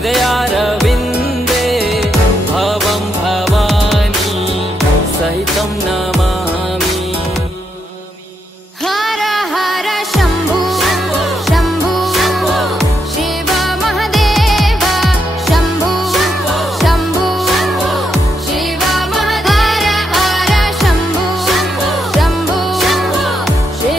they out of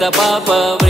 the papa.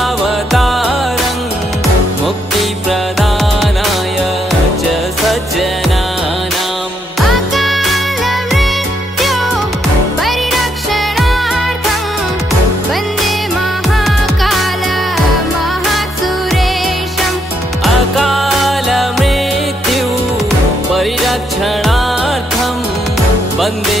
one day